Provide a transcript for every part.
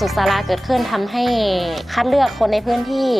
สุขศาลาเกิดขึ้นทำให้คัดเลือกคนในพื้นที่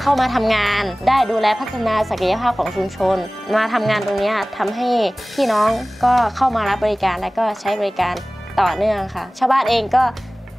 เข้ามาทำงาน ได้ดูแลพัฒนาศักยภาพของชุมชน มาทำงานตรงเนี้ยทำให้พี่น้องก็เข้ามารับบริการและก็ใช้บริการต่อเนื่องค่ะ ชาวบ้านเองก็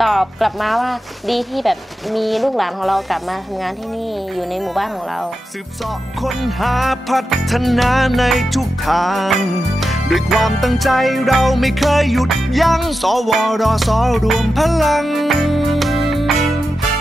ตอบกลับมาว่าดีที่แบบมีลูกหลานของเรากลับมาทำงานที่นี่อยู่ในหมู่บ้านของเรา สืบเสาะค้นหาพัฒนาในทุกทางด้วยความตั้งใจเราไม่เคยหยุดยัง้ง สวรสรวมพลัง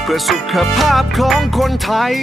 เพื่อสุขภาพของคนไทย